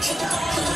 外から外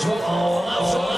说好了说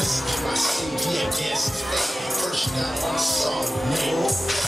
I see you, yeah. First down on the song.